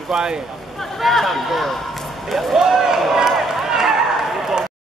没关系，那。